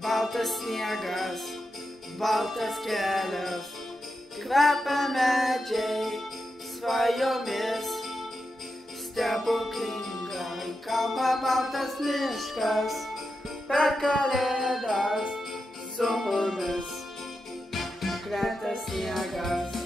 baltas sniegas, baltas kelias, kvepia medžiai svajomis, stebuklingai kalba baltas miškas, per kalėdas su mumis. Krenta sniegas,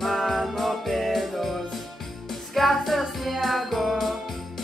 mano pėdos, skęstas sniego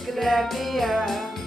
glebėje.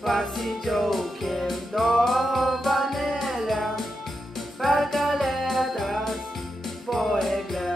Pasidžiaugim dovanėlę, per kalėdas po eglę.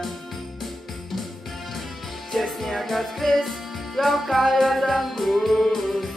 Čia sniegas kris, jau kaja dangus,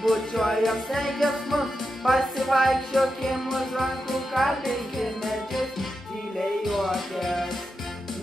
bučiuojam steigias mus, pasivaikščiokim už rankų, kalbinkim medžius, tyliai juokės,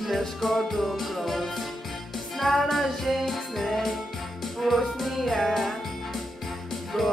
miško dukros,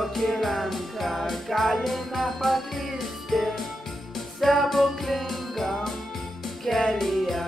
Duokį ranką galime paklysti stebuklingam kelyje.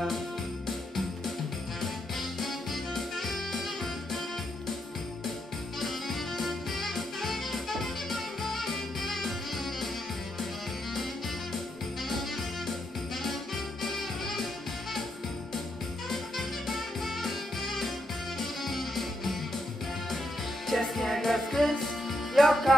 Čia sniegas kris, jo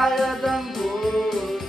kalio dangus.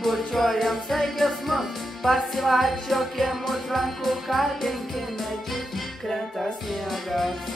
Bučiuojam saigius mus, pasivaikščiokim už rankų, kalbinkim medžius, krenta sniegas,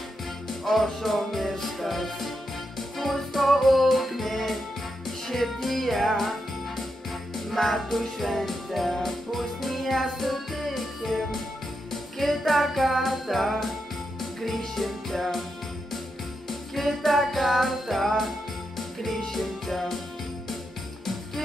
ošo miškas, kursto ugnį širdyje. Metų šventę pusnyje sutikim, kitą kartą grįšim čia.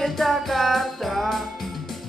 эта карта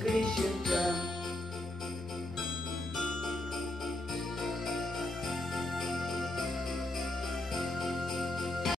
кричит